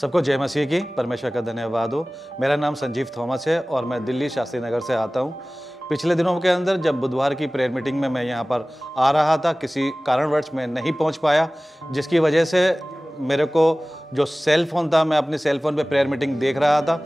सबको जय मसीह की। परमेश्वर का धन्यवाद हो। मेरा नाम संजीव थॉमस है और मैं दिल्ली शास्त्री नगर से आता हूँ। पिछले दिनों के अंदर जब बुधवार की प्रेयर मीटिंग में मैं यहाँ पर आ रहा था, किसी कारणवश मैं नहीं पहुँच पाया, जिसकी वजह से मेरे को जो सेल फ़ोन था, मैं अपने सेल फ़ोन पर प्रेयर मीटिंग देख रहा था।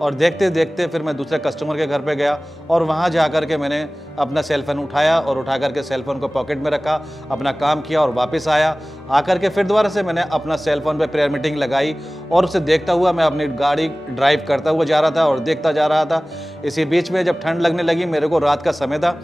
और देखते देखते फिर मैं दूसरे कस्टमर के घर पे गया और वहाँ जा कर के मैंने अपना सेल फ़ोन उठाया और उठा करके सेल फ़ोन को पॉकेट में रखा, अपना काम किया और वापस आया। आकर के फिर दोबारा से मैंने अपना सेल फ़ोन पे प्रेयर मीटिंग लगाई और उसे देखता हुआ मैं अपनी गाड़ी ड्राइव करता हुआ जा रहा था और देखता जा रहा था। इसी बीच में जब ठंड लगने लगी, मेरे को रात का समय था,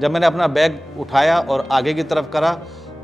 जब मैंने अपना बैग उठाया और आगे की तरफ़ करा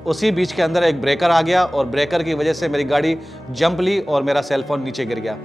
उसी बीच के अंदर एक ब्रेकर आ गया और ब्रेकर की वजह से मेरी गाड़ी जंप ली और मेरा सेल फ़ोन नीचे गिर गया।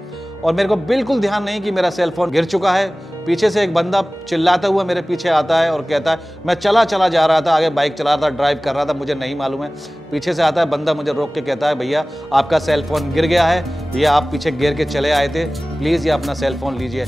और मेरे को बिल्कुल ध्यान नहीं कि मेरा सेल फ़ोन गिर चुका है। पीछे से एक बंदा चिल्लाता हुआ मेरे पीछे आता है और कहता है, मैं चला चला जा रहा था, आगे बाइक चला रहा था ड्राइव कर रहा था, मुझे नहीं मालूम है। पीछे से आता है बंदा मुझे रोक के कहता है, भैया, आपका सेल फ़ोन गिर गया है, ये आप पीछे गिर के चले आए थे प्लीज़ ये अपना सेल फ़ोन लीजिए।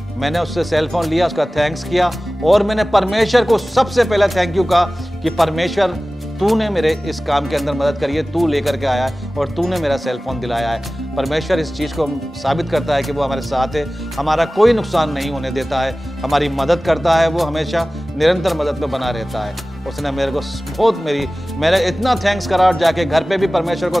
मैंने उससे सेल फ़ोन लिया, उसका थैंक्स किया और मैंने परमेश्वर को सबसे पहले थैंक यू कहा कि परमेश्वर तूने मेरे इस काम के अंदर मदद करी है, तू लेकर के आया है और तूने मेरा सेल फ़ोन दिलाया है। परमेश्वर इस चीज़ को साबित करता है कि वो हमारे साथ है। हमारा कोई नुकसान नहीं होने देता है। हमारी मदद करता है, वो हमेशा निरंतर मदद में बना रहता है। उसने मेरे को बहुत मेरी, मैंने इतना थैंक्स करा और जाके घर पे भी परमेश्वर को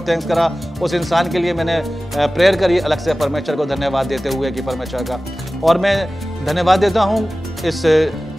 थैंक्स करा। उस इंसान के लिए मैंने प्रेयर करी, अलग से परमेश्वर को धन्यवाद देते हुए कि परमेश्वर का। और मैं धन्यवाद देता हूँ इस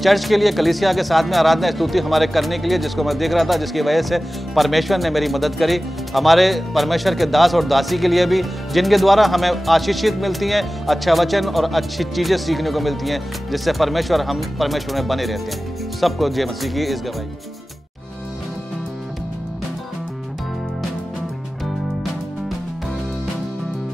चर्च के लिए, कलिसिया के साथ में आराधना स्तुति हमारे करने के लिए, जिसको मैं देख रहा था, जिसकी वजह से परमेश्वर ने मेरी मदद करी। हमारे परमेश्वर के दास और दासी के लिए भी, जिनके द्वारा हमें आशीषित मिलती हैं अच्छा वचन और अच्छी चीज़ें सीखने को मिलती हैं, जिससे परमेश्वर हम, परमेश्वर में बने रहते हैं। सबको जय मसीह की, इस गवाही।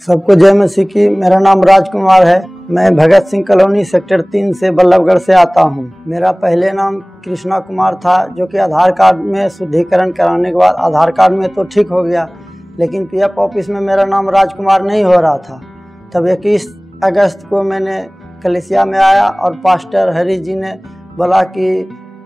सबको जय मसीह की मेरा नाम राजकुमार है। मैं भगत सिंह कॉलोनी सेक्टर तीन से बल्लभगढ़ से आता हूँ। मेरा पहले नाम कृष्णा कुमार था, जो कि आधार कार्ड में शुद्धिकरण कराने के बाद आधार कार्ड में तो ठीक हो गया, लेकिन पीएफ ऑफ़िस में मेरा नाम राजकुमार नहीं हो रहा था। तब इक्कीस अगस्त को मैंने कलेसिया में आया और पास्टर हरी जी ने बोला कि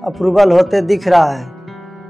अप्रूवल होते दिख रहा है।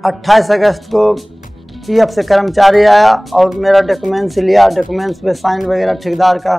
28 अगस्त को पीएफ से कर्मचारी आया और मेरा डॉक्यूमेंट्स लिया। डॉक्यूमेंट्स पे साइन वगैरह ठेकेदार का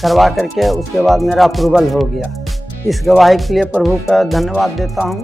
करवा करके उसके बाद मेरा अप्रूवल हो गया। इस गवाही के लिए प्रभु का धन्यवाद देता हूँ।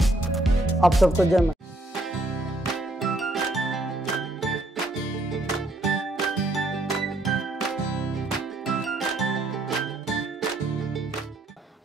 आप सबको जय माता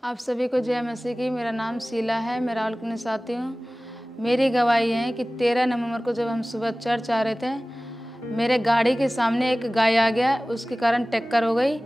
आप सभी को जय मसीह की। मेरा नाम शीला है। मैं राहुल से आती हूँ। मेरी गवाही है कि तेरह नवंबर को जब हम सुबह चर्च आ रहे थे, मेरे गाड़ी के सामने एक गाय आ गया, उसके कारण टक्कर हो गई।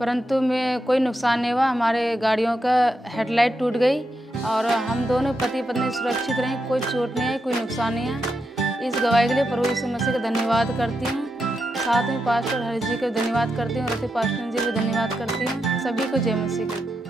परंतु में, कोई नुकसान नहीं हुआ, हमारे गाड़ियों का हेडलाइट टूट गई और हम दोनों पति पत्नी सुरक्षित रहे, कोई चोट नहीं आई, कोई नुकसान नहीं है इस गवाही के लिए प्रभु यीशु मसीह का धन्यवाद करती हूँ। साथ में पास्टर हरि जी को धन्यवाद करती हूँ रति पास्टर जी को धन्यवाद करती हूँ। सभी को जय मसीह। की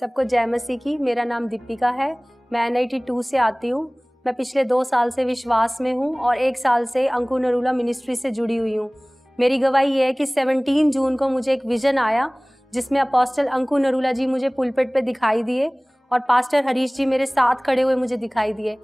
सबको जय मसीह की। मेरा नाम दीपिका है। मैं एन टू से आती हूँ। मैं पिछले दो साल से विश्वास में हूँ और एक साल से अंकु नरूला मिनिस्ट्री से जुड़ी हुई हूँ। मेरी गवाही ये है कि 17 जून को मुझे एक विज़न आया, जिसमें अपोस्टल अंकु नरूला जी मुझे पुलपेट पे दिखाई दिए और पास्टर हरीश जी मेरे साथ खड़े हुए मुझे दिखाई दिए।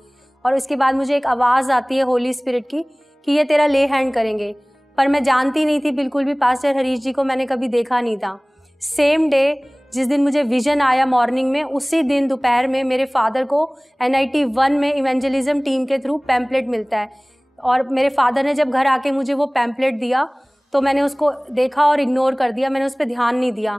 और उसके बाद मुझे एक आवाज़ आती है होली स्पिरिट की, कि ये तेरा ले हैंड करेंगे। पर मैं जानती नहीं थी, बिल्कुल भी पास्टर हरीश जी को मैंने कभी देखा नहीं था। सेम डे जिस दिन मुझे विजन आया मॉर्निंग में, उसी दिन दोपहर में मेरे फादर को एन आई टी वन में इवेंजलिज्म टीम के थ्रू पैम्पलेट मिलता है। और मेरे फादर ने जब घर आके मुझे वो पैम्पलेट दिया तो मैंने उसको देखा और इग्नोर कर दिया। मैंने उस पर ध्यान नहीं दिया।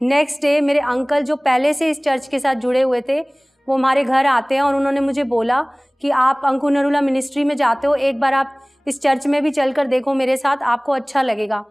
नेक्स्ट डे मेरे अंकल जो पहले से इस चर्च के साथ जुड़े हुए थे, वो हमारे घर आते हैं और उन्होंने मुझे बोला कि आप अंकु नरूला मिनिस्ट्री में जाते हो, एक बार आप इस चर्च में भी चल कर देखो मेरे साथ, आपको अच्छा लगेगा।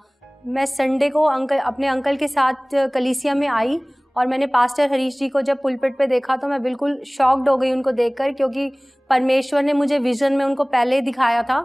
मैं संडे को अंकल, अपने अंकल के साथ कलीसिया में आई और मैंने पास्टर हरीश जी को जब पुलपिट पे देखा तो मैं बिल्कुल शॉक्ड हो गई उनको देखकर क्योंकि परमेश्वर ने मुझे विज़न में उनको पहले ही दिखाया था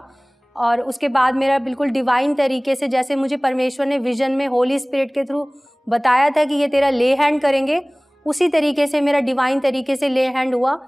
और उसके बाद मेरा बिल्कुल डिवाइन तरीके से जैसे मुझे परमेश्वर ने विज़न में होली स्पिरिट के थ्रू बताया था कि ये तेरा ले हैंड करेंगे, उसी तरीके से मेरा डिवाइन तरीके से ले हैंड हुआ।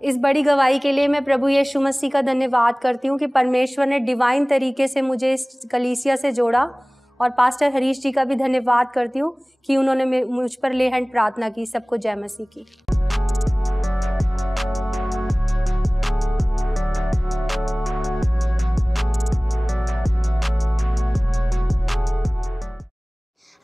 इस बड़ी गवाही के लिए मैं प्रभु यीशु मसीह का धन्यवाद करती हूँ कि परमेश्वर ने डिवाइन तरीके से मुझे इस कलीसिया से जोड़ा। और पास्टर हरीश जी का भी धन्यवाद करती हूँ कि उन्होंने मुझ पर ले हैंड प्रार्थना की, सबको जय मसीह की।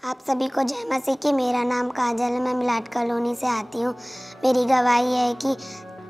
आप सभी को जय मसीह की। मेरा नाम काजल है, मैं मिलाट कॉलोनी से आती हूँ। मेरी गवाही है कि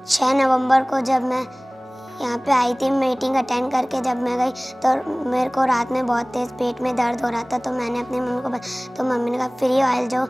6 नवंबर को जब मैं यहाँ पे आई थी मीटिंग अटेंड करके जब मैं गई तो मेरे को रात में बहुत तेज़ पेट में दर्द हो रहा था तो मैंने अपनी मम्मी को तो मम्मी ने कहा, फ्री ऑयल जो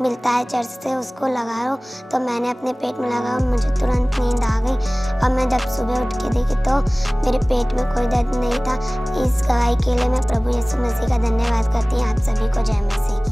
मिलता है चर्च से, उसको लगाओ। तो मैंने अपने पेट में लगाया मुझे तुरंत नींद आ गई। और मैं जब सुबह उठ के देखी तो मेरे पेट में कोई दर्द नहीं था। इस गवाही के लिए मैं प्रभु यीशु मसीह का धन्यवाद करती हूँ। आप सभी को जय मसीह।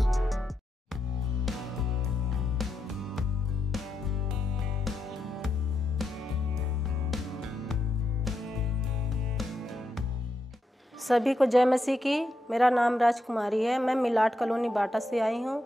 सभी को जय मसीह की। मेरा नाम राजकुमारी है। मैं मिलाट कॉलोनी बाटा से आई हूँ।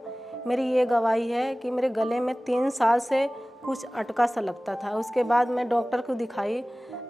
मेरी ये गवाही है कि मेरे गले में तीन साल से कुछ अटका सा लगता था। उसके बाद मैं डॉक्टर को दिखाई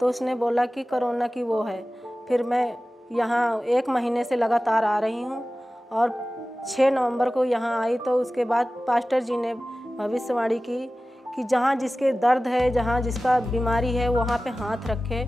तो उसने बोला कि कोरोना की वो है। फिर मैं यहाँ एक महीने से लगातार आ रही हूँ और 6 नवंबर को यहाँ आई तो उसके बाद पास्टर जी ने भविष्यवाणी की कि जहाँ जिसके दर्द है, जहाँ जिसका बीमारी है, वहाँ पे हाथ रखे।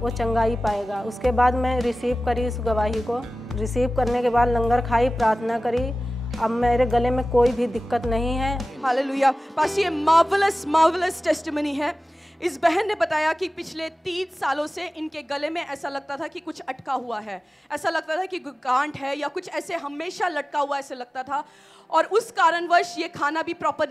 वो चंगाई पाएगा। उसके बाद मैं रिसीव करी उस गवाही को। रिसीव करने के बाद लंगर खाई, प्रार्थना करी। अब मेरे गले में कोई भी दिक्कत नहीं है। हालेलुया पास ये मार्वलस मार्वलस टेस्टमनी है। इस बहन ने बताया कि पिछले तीन सालों से इनके गले में ऐसा लगता था कि कुछ अटका हुआ है। ऐसा लगता था कि गांठ है या कुछ ऐसे हमेशा लटका हुआ ऐसे लगता था। और उस कारणवश ये खाना भी प्रॉपर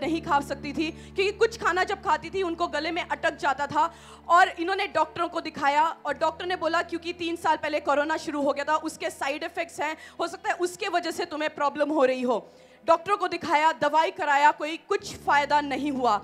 नहीं खा सकती थी, क्योंकि कुछ खाना जब खाती थी, उनको गले में अटक जाता था। और इन्होंने डॉक्टरों को दिखाया और डॉक्टर ने बोला, क्योंकि तीन साल पहले कोरोना शुरू हो गया था, उसके साइड इफ़ेक्ट्स हैं, हो सकता है उसके वजह से तुम्हें प्रॉब्लम हो रही हो। डॉक्टरों को दिखाया, दवाई कराया, कोई कुछ फ़ायदा नहीं हुआ।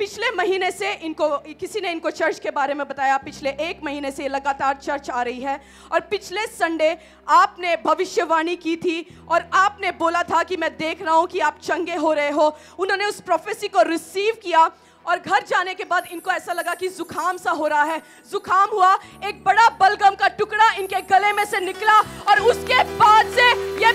पिछले महीने से इनको, किसी ने इनको चर्च के बारे में बताया, पिछले एक महीने से लगातार चर्च आ रही है। और पिछले संडे आपने भविष्यवाणी की थी और आपने बोला था कि मैं देख रहा हूँ कि आप चंगे हो रहे हो। उन्होंने उस प्रोफेसी को रिसीव किया और घर जाने के बाद इनको ऐसा लगा कि जुकाम सा हो रहा है। जुकाम हुआ, एक बड़ा बलगम का टुकड़ा इनके गले में से निकला और उसके बाद से ये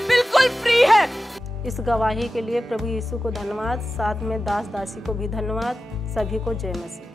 बिल्कुल फ्री है। इस गवाही के लिए प्रभु यीशु को धन्यवाद। साथ में दास दासी को भी धन्यवाद। सभी को जय मसीह।